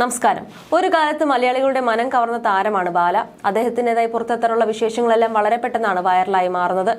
നമസ്കാരം. ഒരു കാലത്ത് മലയാളികളുടെ മനം കവർന്ന താരമാണ് ബാല. അദ്ദേഹത്തിന്റെതായി പുറത്തെത്താറുള്ള വിശേഷങ്ങളെല്ലാം വളരെ പെട്ടെന്നാണ് വൈറലായി മാറുന്നത്.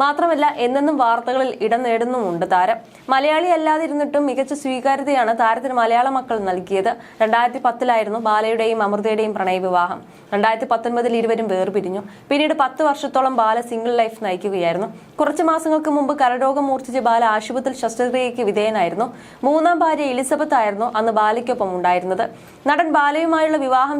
മാത്രമല്ല എന്നെന്നും വാർത്തകളിൽ ഇടം നേടുന്നുമുണ്ട് താരം. മലയാളി അല്ലാതിരുന്നിട്ടും മികച്ച സ്വീകാര്യതയാണ് താരത്തിന് മലയാള മക്കൾ നൽകിയത്. രണ്ടായിരത്തി പത്തിലായിരുന്നു ബാലയുടെയും അമൃതയുടെയും പ്രണയ വിവാഹം. രണ്ടായിരത്തി പത്തൊൻപതിൽ ഇരുവരും വേർപിരിഞ്ഞു. പിന്നീട് പത്ത് വർഷത്തോളം ബാല സിംഗിൾ ലൈഫ് നയിക്കുകയായിരുന്നു. കുറച്ച് മാസങ്ങൾക്ക് മുമ്പ് കരരോഗം മൂർച്ഛിച്ച് ബാല ആശുപത്രിയിൽ ശസ്ത്രക്രിയയ്ക്ക് വിധേയനായിരുന്നു. മൂന്നാം ഭാര്യ എലിസബത്ത് ആയിരുന്നു അന്ന് ബാലയ്ക്കൊപ്പം ഉണ്ടായിരുന്നത്. നടൻ ബാലയുമായുള്ള വിവാഹം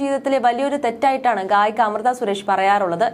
ജീവിതത്തിലെ വലിയൊരു തെറ്റായിട്ടാണ് ഗായിക അമൃത സുരേഷ് പറയാറുള്ളത്.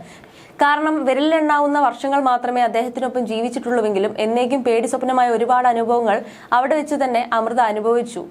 കാരണം വിരലിലെണ്ണാവുന്ന വർഷങ്ങൾ മാത്രമേ അദ്ദേഹത്തിനൊപ്പം ജീവിച്ചിട്ടുള്ളൂവെങ്കിലും എന്നേക്കും പേടി സ്വപ്നമായ ഒരുപാട് അനുഭവങ്ങൾ അവിടെ വെച്ച് തന്നെ അമൃത അനുഭവിച്ചു.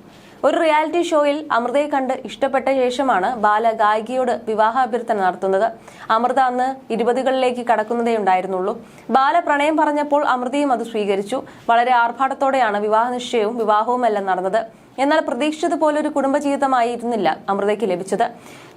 ഒരു റിയാലിറ്റി ഷോയിൽ അമൃതയെ കണ്ട് ഇഷ്ടപ്പെട്ട ശേഷമാണ് ബാല ഗായികയോട് വിവാഹാഭ്യർത്ഥന നടത്തുന്നത്. അമൃത അന്ന് ഇരുപതുകളിലേക്ക് കടക്കുന്നതേ ഉണ്ടായിരുന്നുള്ളൂ. ബാല പ്രണയം പറഞ്ഞപ്പോൾ അമൃതയും അത് സ്വീകരിച്ചു. വളരെ ആർഭാടത്തോടെയാണ് വിവാഹ നിശ്ചയവും വിവാഹവും എല്ലാം നടന്നത്. എന്നാൽ പ്രതീക്ഷിച്ചതുപോലെ ഒരു കുടുംബജീവിതമായിരുന്നില്ല അമൃതയ്ക്ക് ലഭിച്ചത്.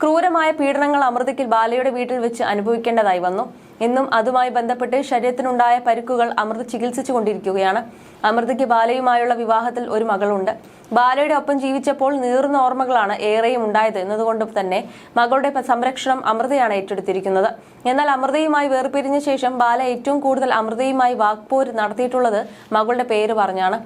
ക്രൂരമായ പീഡനങ്ങൾ അമൃതയ്ക്ക് ബാലയുടെ വീട്ടിൽ വെച്ച് അനുഭവിക്കേണ്ടതായി വന്നു. ഇന്നും അതുമായി ബന്ധപ്പെട്ട് ശരീരത്തിനുണ്ടായ പരിക്കുകൾ അമൃത് ചികിത്സിച്ചു കൊണ്ടിരിക്കുകയാണ് അമൃതയ്ക്ക് ബാലയുമായുള്ള വിവാഹത്തിൽ ഒരു മകളുണ്ട്. ബാലയുടെ ഒപ്പം ജീവിച്ചപ്പോൾ നീറുന്ന ഓർമ്മകളാണ് ഏറെയും ഉണ്ടായത് എന്നതുകൊണ്ട് തന്നെ മകളുടെ സംരക്ഷണം അമൃതയാണ് ഏറ്റെടുത്തിരിക്കുന്നത്. എന്നാൽ അമൃതയുമായി വേർപിരിഞ്ഞ ശേഷം ബാല ഏറ്റവും കൂടുതൽ അമൃതയുമായി വാക്പോര് നടത്തിയിട്ടുള്ളത് മകളുടെ പേര് പറഞ്ഞാണ്.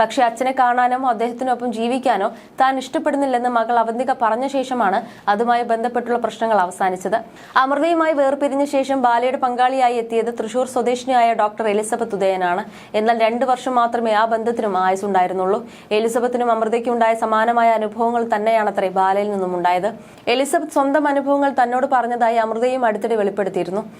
പക്ഷേ അച്ഛനെ കാണാനോ അദ്ദേഹത്തിനൊപ്പം ജീവിക്കാനോ താൻ ഇഷ്ടപ്പെടുന്നില്ലെന്ന് മകൾ അവന്തിക പറഞ്ഞ ശേഷമാണ് അതുമായി ബന്ധപ്പെട്ടുള്ള പ്രശ്നങ്ങൾ അവസാനിച്ചത്. അമൃതയുമായി വേർപിരിഞ്ഞ ശേഷം ബാലയുടെ പങ്കാളിയായി എത്തിയത് തൃശൂർ സ്വദേശിനിയായ ഡോക്ടർ എലിസബത്ത് ഉദയനാണ്. എന്നാൽ രണ്ടു വർഷം മാത്രമേ ആ ബന്ധത്തിനും ആയുസുണ്ടായിരുന്നുള്ളൂ. എലിസബത്തിനും അമൃതയ്ക്കും ഉണ്ടായ സമാനമായ അനുഭവങ്ങൾ തന്നെയാണ് അത്രേ ബാലയിൽ നിന്നും ഉണ്ടായത്. എലിസബത്ത് സ്വന്തം അനുഭവങ്ങൾ തന്നോട് പറഞ്ഞതായി അമൃതയും അടുത്തിടെ വെളിപ്പെടുത്തിയിരുന്നു.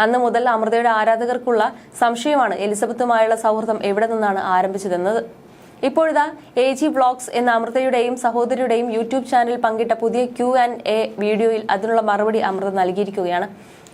അന്ന് മുതൽ അമൃതയുടെ ആരാധകർക്കുള്ള സംശയമാണ് എലിസബത്തുമായുള്ള സൗഹൃദം എവിടെ നിന്നാണ് ആരംഭിച്ചതെന്നത്. ഇപ്പോഴിതാ എ ജി വ്ളോഗ്സ് എന്ന അമൃതയുടെയും സഹോദരിയുടെയും യൂട്യൂബ് ചാനൽ പങ്കിട്ട പുതിയ ക്യു ആൻഡ് എ വീഡിയോയിൽ അതിനുള്ള മറുപടി അമൃത നൽകിയിരിക്കുകയാണ്.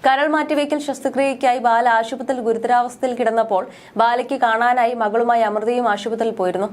കരൾ മാറ്റിവെക്കൽ ശസ്ത്രക്രിയയ്ക്കായി ബാല ആശുപത്രിയിൽ ഗുരുതരാവസ്ഥയിൽ കിടന്നപ്പോൾ ബാലയ്ക്ക് കാണാനായി മകളുമായി അമൃതയും ആശുപത്രിയിൽ പോയിരുന്നു.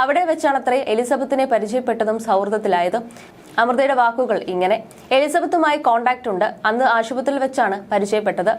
അവിടെ വെച്ചാണത്രേ എലിസബത്തിനെ പരിചയപ്പെട്ടതും സൗഹൃദത്തിലായത്. അമൃതയുടെ വാക്കുകൾ ഇങ്ങനെ എലിസബത്തുമായി കോണ്ടാക്ട് ഉണ്ട്. അന്ന് ആശുപത്രിയിൽ വെച്ചാണ് പരിചയപ്പെട്ടത്.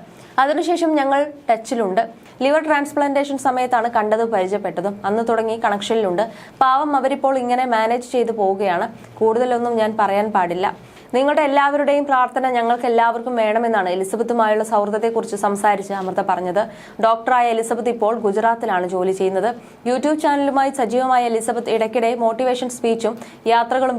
അതിനുശേഷം ഞങ്ങൾ ടച്ചിലുണ്ട്. ലിവർ ട്രാൻസ്പ്ലാന്റേഷൻ സമയത്താണ് കണ്ടത് പരിചയപ്പെട്ടതും. അന്ന് തുടങ്ങി കണക്ഷനിലുണ്ട്. പാവം അവരിപ്പോൾ ഇങ്ങനെ മാനേജ് ചെയ്തു പോവുകയാണ്. കൂടുതലൊന്നും ഞാൻ പറയാൻ പാടില്ല. നിങ്ങളുടെ എല്ലാവരുടെയും പ്രാർത്ഥന ഞങ്ങൾക്ക് എല്ലാവർക്കും വേണമെന്നാണ് എലിസബത്തുമായുള്ള സൗഹൃദത്തെക്കുറിച്ച് സംസാരിച്ച് അമൃത പറഞ്ഞത്. ഡോക്ടറായ എലിസബത്ത് ഇപ്പോൾ ഗുജറാത്തിലാണ് ജോലി ചെയ്യുന്നത്. യൂട്യൂബ് ചാനലുമായി സജീവമായ എലിസബത്ത് ഇടയ്ക്കിടെ മോട്ടിവേഷൻ സ്പീച്ചും യാത്രകളും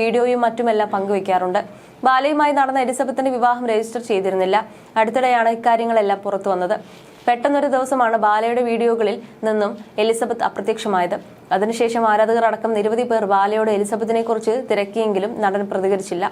വീഡിയോയും മറ്റുമെല്ലാം പങ്കുവയ്ക്കാറുണ്ട് ബാലയുമായി നടന്ന എലിസബത്തിന്റെ വിവാഹം രജിസ്റ്റർ ചെയ്തിരുന്നില്ല. അടുത്തിടെയാണ് ഇക്കാര്യങ്ങളെല്ലാം പുറത്തു വന്നത്. പെട്ടെന്നൊരു ദിവസമാണ് ബാലയുടെ വീഡിയോകളിൽ നിന്നും എലിസബത്ത് അപ്രത്യക്ഷമായത്. അതിനുശേഷം ആരാധകർ അടക്കം നിരവധി പേർ ബാലയോട് എലിസബത്തിനെ കുറിച്ച് തിരക്കിയെങ്കിലും നടൻ പ്രതികരിച്ചില്ല.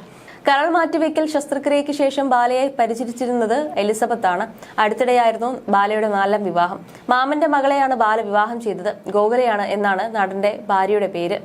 കരൾ മാറ്റിവെക്കൽ ശസ്ത്രക്രിയയ്ക്ക് ശേഷം ബാലയെ പരിചരിച്ചിരുന്നത് എലിസബത്ത് ആണ് അടുത്തിടെയായിരുന്നു ബാലയുടെ നാലാം വിവാഹം. മാമന്റെ മകളെയാണ് ബാല വിവാഹം ചെയ്തത്. ഗോകുലയാണ് എന്നാണ് നടന്റെ ഭാര്യയുടെ പേര്.